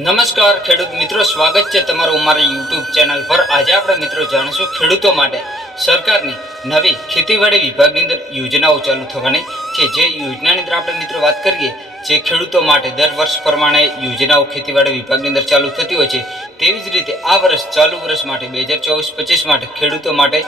નમસ્કાર, ખેડૂત મિત્રો. સ્વાગત છે તમારું અમારી યુટ્યુબ ચેનલ પર. આજે આપણે મિત્રો જાણીશું ખેડૂતો માટે સરકારની નવી ખેતીવાડી વિભાગની અંદર યોજનાઓ ચાલુ થવાની છે. જે યોજનાની અંદર આપણે મિત્રો વાત કરીએ, જે ખેડૂતો માટે દર વર્ષ પ્રમાણે યોજનાઓ ખેતીવાડી વિભાગની અંદર ચાલુ થતી હોય છે. તેવી જ રીતે આ વર્ષ ચાલુ વર્ષ માટે, બે હજાર ચોવીસ, પચીસ માટે ખેડૂતો માટે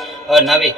નવી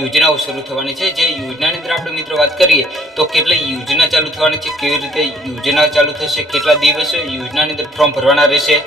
યોજનાઓ શરૂ થવાની છે. જે યોજનાની અંદર આપણે મિત્રો વાત કરીએ, તો કેટલી યોજના ચાલુ થવાની છે, કેવી રીતે યોજના ચાલુ થશે, કેટલા દિવસે યોજનાની અંદર ફોર્મ ભરવાના રહેશે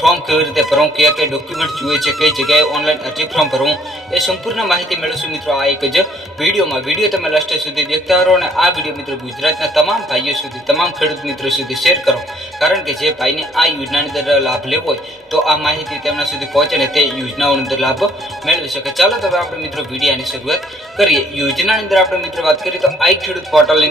ફોર્મ કેવી રીતે ભરવું કયા કયા ડોક્યુમેન્ટ જોઈએ છે, કઈ જગ્યાએ ઓનલાઈન અરજી ફોર્મ ભરવું, એ સંપૂર્ણ માહિતી મેળવશું મિત્રો આ એક જ વિડીયોમાં. વીડિયો તમે લાસ્ટ સુધી દેખતા રહો અને આ વીડિયો મિત્રો ગુજરાતના તમામ ભાઈઓ સુધી, તમામ ખેડૂત મિત્રો સુધી શેર કરો. કારણ કે જે ભાઈને આ યોજનાની અંદર લાભ લેવો હોય, તો આ માહિતી તેમના સુધી પહોંચે ને તે યોજનાઓની અંદર લાભ મેળવી શકે. ચાલો તો હવે આપણે મિત્રો વિડીયાની શરૂઆત કરીએ. યોજનાની અંદર આપણે મિત્રો વાત કરીએ તો આઈ ખેડૂત પોર્ટલની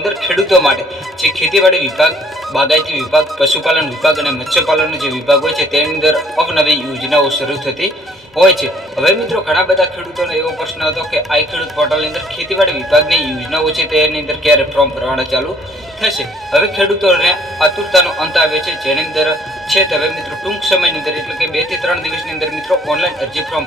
અંદર ખેડૂતો માટે જે ખેતીવાડી વિભાગ, બાગાયતી વિભાગ, પશુપાલન વિભાગ અને મત્સ્યપાલનનો જે વિભાગ હોય છે, તેની અંદર અવનવી યોજનાઓ શરૂ થતી હોય છે. હવે મિત્રો ઘણા બધા ખેડૂતોનો એવો પ્રશ્ન હતો કે આઈ ખેડૂત પોર્ટલની અંદર ખેતીવાડી વિભાગની યોજનાઓ છે તેની અંદર ક્યારે ફોર્મ ભરવાના ચાલુ થશે? હવે ખેડૂતોને આતુરતાનો અંત આવે છે, જેની અંદર છે તો હવે મિત્રો ટૂંક સમયની અંદર, એટલે કે બેથી ત્રણ દિવસની અંદર મિત્રો ઓનલાઈન અરજી ફોર્મ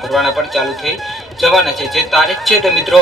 ભરવાના પણ ચાલુ થઈ જવાના છે. જે તારીખ છે તે મિત્રો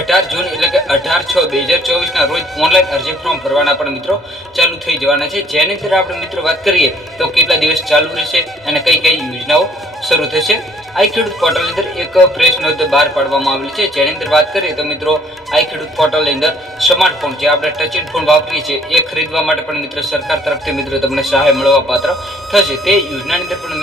અઢાર જૂન, એટલે કે અઢાર છ બે હજાર ચોવીસના રોજ ઓનલાઈન અરજી ફોર્મ ભરવાના પણ મિત્રો ચાલુ થઈ જવાના છે. જેની અંદર આપણે મિત્રો વાત કરીએ તો કેટલા દિવસ ચાલુ રહેશે અને કઈ કઈ યોજનાઓ શરૂ થશે આઈ ખેડૂત પોર્ટલની અંદર એક ફ્રેશ નોંધ બહાર પાડવામાં આવેલી છે. જેની અંદર વાત કરીએ તો મિત્રો આઈ ખેડૂત પોર્ટલની અંદર સ્માર્ટફોન જે આપણે ટચ એન્ડ ફોન વાપરીએ છીએ, એ ખરીદવા માટે પણ મિત્રો સરકાર તરફથી મિત્રો તમને સહાય મળવા પાત્ર થશે. તે યોજનાની અંદર પણ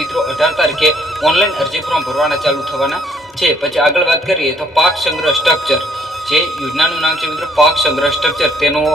મિત્રો અઢાર તારીખે ઓનલાઈન અરજી ફોર્મ ભરવાના ચાલુ થવાના છે. પછી આગળ વાત કરીએ તો પાક સંગ્રહ સ્ટ્રક્ચર જે યોજનાનું નામ છે મિત્રો પાક સંગ્રહ સ્ટ્રક્ચર તેનો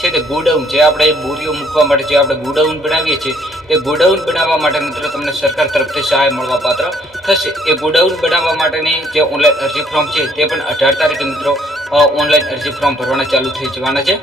છે તે ગોડાઉન જે આપણે બોરીઓ મૂકવા માટે જે આપણે ગોડાઉન બનાવીએ છીએ તે ગોડાઉન બનાવવા માટે મિત્રો તમને સરકાર તરફથી સહાય મળવા પાત્ર થશે. એ ગોડાઉન બનાવવા માટેની જે ઓનલાઈન અરજી ફોર્મ છે તે પણ અઢાર તારીખે મિત્રો ઓનલાઈન અરજી ફોર્મ ભરવાના ચાલુ થઈ જવાના છે.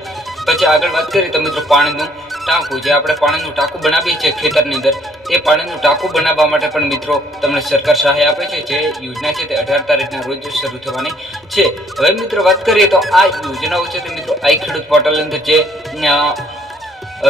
પછી આગળ વાત કરીએ તો મિત્રો પાણીનું ટાંકું, જે આપણે પાણીનું ટાંકું બનાવીએ છીએ ખેતરની અંદર, એ પાણીનું ટાંકું બનાવવા માટે પણ મિત્રો તમને સરકાર સહાય આપે છે. જે યોજના છે તે અઢાર તારીખના રોજ શરૂ થવાની છે. હવે મિત્રો વાત કરીએ તો આ યોજનાઓ છે તે મિત્રો આઈ ખેડૂત પોર્ટલની અંદર જે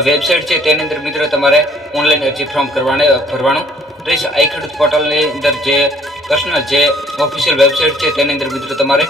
વેબસાઇટ છે, તેની અંદર મિત્રો તમારે ઓનલાઈન અરજી ફોર્મ કરવાને, ભરવાનું. રહેશે આઈ ખેડૂત પોર્ટલની અંદર જે પર્સનલ જે ઓફિશિયલ વેબસાઇટ છે, તેની અંદર મિત્રો તમારે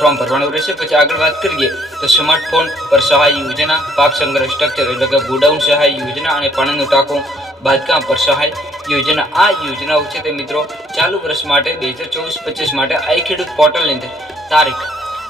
ફોર્મ ભરવાનું રહેશે. પછી આગળ વાત કરીએ, તો સ્માર્ટફોન પર સહાય યોજના, પાક સંગ્રહ સ્ટ્રક્ચર એટલે કે ગોડાઉન સહાય યોજના અને પાણીનું ટાંકું બાંધકામ પર સહાય યોજના. આ યોજનાઓ છે તે મિત્રો ચાલુ વર્ષ માટે, બે હજાર ચોવીસ પચીસ માટે આઈ ખેડૂત પોર્ટલની અંદર તારીખ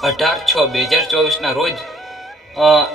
અઢાર છ બે હજાર ચોવીસના રોજ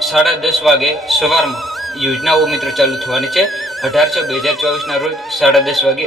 સાડા દસ વાગે સવારમાં યોજનાઓ મિત્રો ચાલુ થવાની છે. અઢાર છ બે હજાર ચોવીસના રોજ સાડા દસ વાગે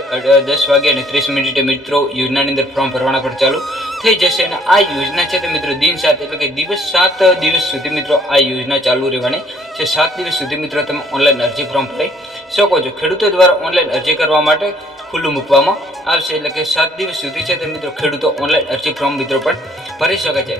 દસ વાગે અને ત્રીસ મિનિટે મિત્રો યોજનાની અંદર ફોર્મ ભરવાના પણ ચાલુ થઈ જશે અને આ યોજના છે તે મિત્રો દિન સાત એટલે કે દિવસ સાત દિવસ સુધી મિત્રો આ યોજના ચાલુ રહેવાની છે. સાત દિવસ સુધી મિત્રો તમે ઓનલાઈન અરજી ફોર્મ ભરી શકો છો. ખેડૂતો દ્વારા ઓનલાઈન અરજી કરવા માટે ખુલ્લું મૂકવામાં આવશે એટલે કે સાત દિવસ સુધી છે તે મિત્રો ખેડૂતો ઓનલાઈન અરજી ફોર્મ મિત્રો પણ ભરી શકે છે.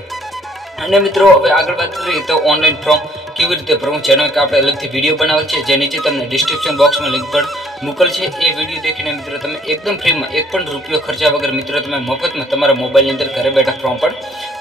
અને મિત્રો હવે આગળ વાત કરીએ તો ઓનલાઈન ફોર્મ કેવી રીતે ભરવું છે એનો એક આપણે અલગથી વીડિયો બનાવેલ છે, જે નીચે તમને ડિસ્ક્રિપ્શન બોક્સમાં લિંક પર મોકલશે એ વીડિયો દેખીને મિત્રો તમે એકદમ ફ્રીમાં એક પણ રૂપિયો ખર્ચા વગર મિત્રો તમે મફતમાં તમારા મોબાઈલની અંદર ઘરે બેઠા ફોર્મ પણ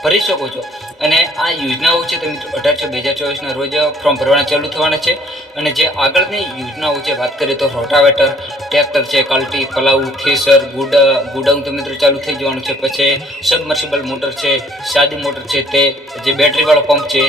ભરી શકો છો. અને આ યોજનાઓ છે તે મિત્રો અઢાર છ બે હજાર ચોવીસના રોજ ફોર્મ ભરવાના ચાલુ થવાના છે. અને જે આગળની યોજનાઓ છે, વાત કરીએ તો રોટાવેટર ટ્રેક્ટર છે, કલ્ટી, પલાઉ, થેસર, ગુડ, ગુડાઉન તો મિત્રો ચાલુ થઈ જવાનું છે. પછી સબમર્સિબલ મોટર છે, સાદી મોટર છે, તે જે બેટરીવાળો પંપ છે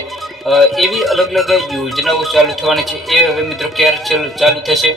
એવી અલગ અલગ યોજનાઓ ચાલુ થવાની છે. એ હવે મિત્રો ક્યારે ચાલુ થશે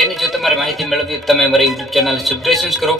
એની જો તમારે માહિતી મેળવવી તમે અમારી યુટ્યુબ ચેનલ સબસ્ક્રિપ્શન કરો.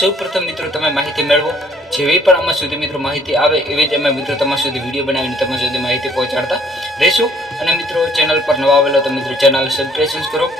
સૌપ્રથમ મિત્રો તમે માહિતી મેળવો. જેવી પણ અમારા સુધી મિત્રો માહિતી આવે એવી જ અમે મિત્રો તમારા સુધી વીડિયો બનાવીને તમારા સુધી માહિતી પહોંચાડતા રહીશું. અને મિત્રો ચેનલ પર નવા આવેલો તો મિત્રો ચેનલ સબસ્ક્રિપ્શન કરો.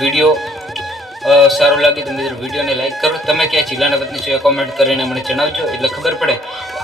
વીડિયો સારો લાગે તો મિત્રો વિડીયોને લાઈક કરો. તમે ક્યાં જિલ્લાના વતની છો એ કોમેન્ટ કરીને મને જણાવજો. એટલે ખબર પડે,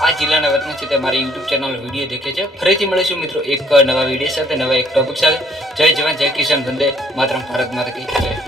આ જિલ્લાના વતની છે તે મારી યુટ્યુબ ચેનલ વીડિયો દેખે છે. ફરીથી મળીશું મિત્રો એક નવા વીડિયો સાથે, નવા એક ટોપિક સાથે. જય જવાન, જય કિસાન, વંદે માત્ર ભારત માતા કહી જય.